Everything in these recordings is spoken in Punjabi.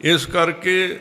ਇਸ ਕਰਕੇ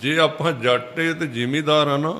ਜੇ ਆਪਾਂ ਜੱਟ ਏ ਤੇ ਜ਼ਿਮੀਦਾਰ ਆ ਨਾ,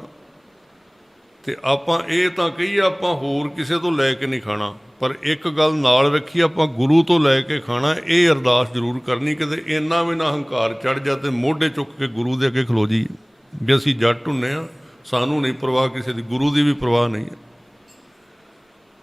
ਤੇ ਆਪਾਂ ਇਹ ਤਾਂ ਕਹੀਏ ਆਪਾਂ ਹੋਰ ਕਿਸੇ ਤੋਂ ਲੈ ਕੇ ਨਹੀਂ ਖਾਣਾ, ਪਰ ਇੱਕ ਗੱਲ ਨਾਲ ਰੱਖੀ ਆਪਾਂ ਗੁਰੂ ਤੋਂ ਲੈ ਕੇ ਖਾਣਾ, ਇਹ ਅਰਦਾਸ ਜ਼ਰੂਰ ਕਰਨੀ, ਕਿਤੇ ਇੰਨਾ ਵੀ ਨਾ ਹੰਕਾਰ ਚੜ ਜਾ ਤੇ ਮੋਢੇ ਚੁੱਕ ਕੇ ਗੁਰੂ ਦੇ ਅੱਗੇ ਖਲੋ ਜੀ ਵੀ ਅਸੀਂ ਜੱਟ ਹੁੰਨੇ ਆ, ਸਾਨੂੰ ਨਹੀਂ ਪਰਵਾਹ ਕਿਸੇ ਦੀ, ਗੁਰੂ ਦੀ ਵੀ ਪਰਵਾਹ ਨਹੀਂ ਹੈ।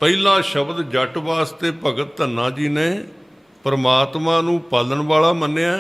ਪਹਿਲਾ ਸ਼ਬਦ ਜੱਟ ਵਾਸਤੇ ਭਗਤ ਧੰਨਾ ਜੀ ਨੇ ਪਰਮਾਤਮਾ ਨੂੰ ਪਾਲਣ ਵਾਲਾ ਮੰਨਿਆ।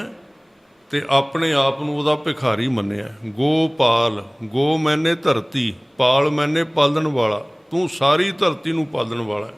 ਤੇ ਆਪਣੇ ਆਪ ਨੂੰ ਉਹਦਾ ਭਿਖਾਰੀ ਮੰਨਿਆ। ਗੋਪਾਲ ਗੋ ਮੈਨੇ ਧਰਤੀ, ਪਾਲ ਮੈਨੇ ਪਾਲਣ ਵਾਲਾ, ਤੂੰ ਸਾਰੀ ਧਰਤੀ ਨੂੰ ਪਾਲਣ ਵਾਲਾ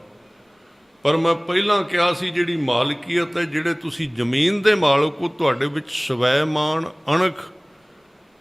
ਪਰ ਮੈਂ ਪਹਿਲਾਂ ਕਿਹਾ ਸੀ, ਜਿਹੜੀ ਮਾਲਕੀਅਤ ਹੈ, ਜਿਹੜੇ ਤੁਸੀਂ ਜ਼ਮੀਨ ਦੇ ਮਾਲਕ ਹੋ, ਤੁਹਾਡੇ ਵਿੱਚ ਸਵੈਮਾਨ, ਅਣਖ,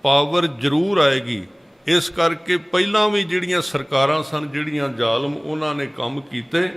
ਪਾਵਰ ਜ਼ਰੂਰ ਆਏਗੀ। ਇਸ ਕਰਕੇ ਪਹਿਲਾਂ ਵੀ ਜਿਹੜੀਆਂ ਸਰਕਾਰਾਂ ਸਨ, ਜਿਹੜੀਆਂ ਜ਼ਾਲਮ, ਉਹਨਾਂ ਨੇ ਕੰਮ ਕੀਤੇ।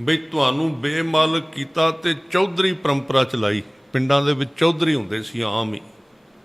ਬਈ ਤੁਹਾਨੂੰ ਬੇਮਾਲਕ ਕੀਤਾ ਤੇ ਚੌਧਰੀ ਪਰੰਪਰਾ ਚਲਾਈ। ਪਿੰਡਾਂ ਦੇ ਵਿੱਚ ਚੌਧਰੀ ਹੁੰਦੇ ਸੀ, ਆਮ ਹੀ,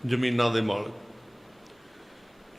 ਜ਼ਮੀਨਾਂ ਦੇ ਮਾਲਕ।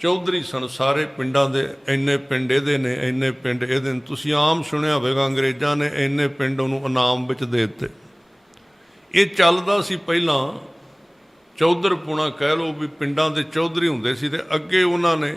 ਚੌਧਰੀ ਸਨ ਸਾਰੇ ਪਿੰਡਾਂ ਦੇ, ਇੰਨੇ ਪਿੰਡ ਇਹਦੇ ਨੇ, ਇੰਨੇ ਪਿੰਡ ਇਹਦੇ ਨੇ। ਤੁਸੀਂ ਆਮ ਸੁਣਿਆ ਹੋਵੇਗਾ, ਅੰਗਰੇਜ਼ਾਂ ਨੇ ਇੰਨੇ ਪਿੰਡ ਉਹਨੂੰ ਇਨਾਮ ਵਿੱਚ ਦੇ ਦਿੱਤੇ। ਇਹ ਚੱਲਦਾ ਸੀ ਪਹਿਲਾਂ ਚੌਧਰਪੁਣਾ ਕਹਿ ਲਓ ਵੀ ਪਿੰਡਾਂ ਦੇ ਚੌਧਰੀ ਹੁੰਦੇ ਸੀ ਤੇ ਅੱਗੇ ਉਹਨਾਂ ਨੇ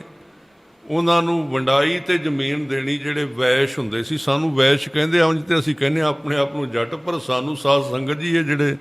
ਉਹਨਾਂ ਨੂੰ ਵੰਡਾਈ ਤੇ ਜ਼ਮੀਨ ਦੇਣੀ ਜਿਹੜੇ ਵੈਸ਼ ਹੁੰਦੇ ਸੀ। ਸਾਨੂੰ ਵੈਸ਼ ਕਹਿੰਦੇ ਆ, ਉਂਝ ਤੇ ਅਸੀਂ ਕਹਿੰਦੇ ਹਾਂ ਆਪਣੇ ਆਪ ਨੂੰ ਜੱਟ, ਪਰ ਸਾਨੂੰ ਸਾਧ ਸੰਗਤ ਜੀ ਇਹ ਜਿਹੜੇ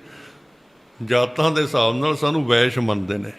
ਜਾਤਾਂ ਦੇ ਹਿਸਾਬ ਨਾਲ ਸਾਨੂੰ ਵੈਸ਼ ਮੰਨਦੇ ਨੇ।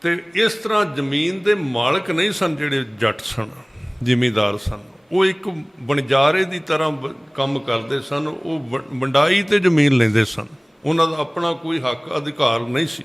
ਤੇ ਇਸ ਤਰ੍ਹਾਂ ਜ਼ਮੀਨ ਦੇ ਮਾਲਕ ਨਹੀਂ ਸਨ ਜਿਹੜੇ ਜੱਟ ਸਨ, ਜ਼ਿਮੀਦਾਰ ਸਨ। ਉਹ ਇੱਕ ਵਣਜਾਰੇ ਦੀ ਤਰ੍ਹਾਂ ਕੰਮ ਕਰਦੇ ਸਨ, ਉਹ ਵੰਡਾਈ ਤੇ ਜ਼ਮੀਨ ਲੈਂਦੇ ਸਨ। ਉਹਨਾਂ ਦਾ ਆਪਣਾ ਕੋਈ ਹੱਕ, ਅਧਿਕਾਰ ਨਹੀਂ ਸੀ।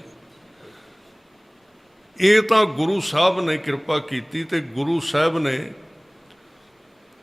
ਇਹ ਤਾਂ ਗੁਰੂ ਸਾਹਿਬ ਨੇ ਕਿਰਪਾ ਕੀਤੀ ਤੇ ਗੁਰੂ ਸਾਹਿਬ ਨੇ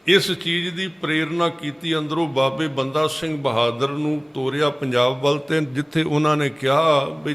ਇਸ ਚੀਜ਼ ਦੀ ਪ੍ਰੇਰਣਾ ਕੀਤੀ ਅੰਦਰੋਂ ਬਾਬੇ ਬੰਦਾ ਸਿੰਘ ਬਹਾਦਰ ਨੂੰ ਤੋਰਿਆ ਪੰਜਾਬ ਵੱਲ ਤੇ ਜਿੱਥੇ ਉਹਨਾਂ ਨੇ ਕਿਹਾ ਵੀ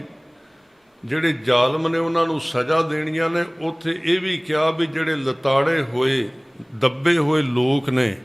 ਜਿਹੜੇ ਜ਼ਾਲਮ ਨੇ ਉਹਨਾਂ ਨੂੰ ਸਜ਼ਾ ਦੇਣੀਆਂ ਨੇ, ਉੱਥੇ ਇਹ ਵੀ ਕਿਹਾ ਵੀ ਜਿਹੜੇ ਲਤਾੜੇ ਹੋਏ, ਦੱਬੇ ਹੋਏ ਲੋਕ ਨੇ,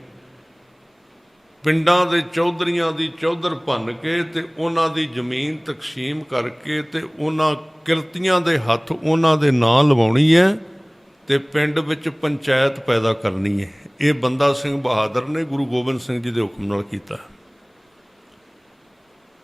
ਪਿੰਡਾਂ ਦੇ ਚੌਧਰੀਆਂ ਦੀ ਚੌਧਰ ਭੰਨ ਕੇ ਤੇ ਉਹਨਾਂ ਦੀ ਜ਼ਮੀਨ ਤਕਸੀਮ ਕਰਕੇ ਤੇ ਉਹਨਾਂ ਕਿਰਤੀਆਂ ਦੇ ਹੱਥ ਉਹਨਾਂ ਦੇ ਨਾਂ ਲਵਾਉਣੀ ਹੈ ਤੇ ਪਿੰਡ ਵਿੱਚ ਪੰਚਾਇਤ ਪੈਦਾ ਕਰਨੀ ਹੈ। ਇਹ ਬੰਦਾ ਸਿੰਘ ਬਹਾਦਰ ਨੇ ਗੁਰੂ ਗੋਬਿੰਦ ਸਿੰਘ ਜੀ ਦੇ ਹੁਕਮ ਨਾਲ ਕੀਤਾ।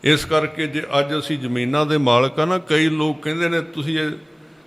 ਇਸ ਕਰਕੇ ਜੇ ਅੱਜ ਅਸੀਂ ਜ਼ਮੀਨਾਂ ਦੇ ਮਾਲਕ ਆ ਨਾ, ਕਈ ਲੋਕ ਕਹਿੰਦੇ ਨੇ, ਤੁਸੀਂ ਇਹ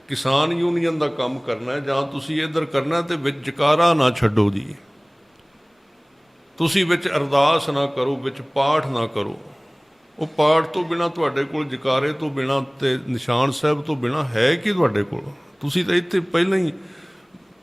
ਕਿਸਾਨ ਯੂਨੀਅਨ ਦਾ ਕੰਮ ਕਰਨਾ ਹੈ ਜਾਂ ਤੁਸੀਂ ਇੱਧਰ ਕਰਨਾ ਤੇ ਵਿੱਚ ਜਕਾਰਾ ਨਾ ਛੱਡੋ ਜੀ। ਤੁਸੀਂ ਵਿੱਚ ਅਰਦਾਸ ਨਾ ਕਰੋ, ਵਿੱਚ ਪਾਠ ਨਾ ਕਰੋ। ਉਹ ਪਾਠ ਤੋਂ ਬਿਨਾ ਤੁਹਾਡੇ ਕੋਲ, ਜਕਾਰੇ ਤੋਂ ਬਿਨਾ ਤੇ ਨਿਸ਼ਾਨ ਸਾਹਿਬ ਤੋਂ ਬਿਨਾ ਹੈ ਕੀ ਤੁਹਾਡੇ ਕੋਲ? ਤੁਸੀਂ ਤਾਂ ਇੱਥੇ ਪਹਿਲਾਂ ਹੀ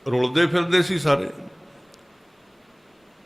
ਰੁਲਦੇ ਫਿਰਦੇ ਸੀ ਸਾਰੇ।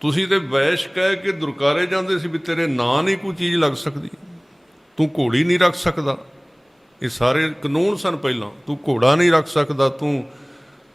ਤੁਸੀਂ ਤੇ ਵੈਸ਼ ਕਹਿ ਕੇ ਦੁਰਕਾਰੇ ਜਾਂਦੇ ਸੀ ਵੀ ਤੇਰੇ ਨਾਂ ਨਹੀਂ ਕੋਈ ਚੀਜ਼ ਲੱਗ ਸਕਦੀ। ਤੂੰ ਘੋੜੀ ਨਹੀਂ ਰੱਖ ਸਕਦਾ। ਇਹ ਸਾਰੇ ਕਾਨੂੰਨ ਸਨ ਪਹਿਲਾਂ। ਤੂੰ ਘੋੜਾ ਨਹੀਂ ਰੱਖ ਸਕਦਾ। ਤੂੰ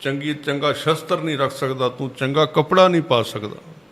ਚੰਗੀ, ਚੰਗਾ ਸ਼ਸਤਰ ਨਹੀਂ ਰੱਖ ਸਕਦਾ। ਤੂੰ ਚੰਗਾ ਕੱਪੜਾ ਨਹੀਂ ਪਾ ਸਕਦਾ।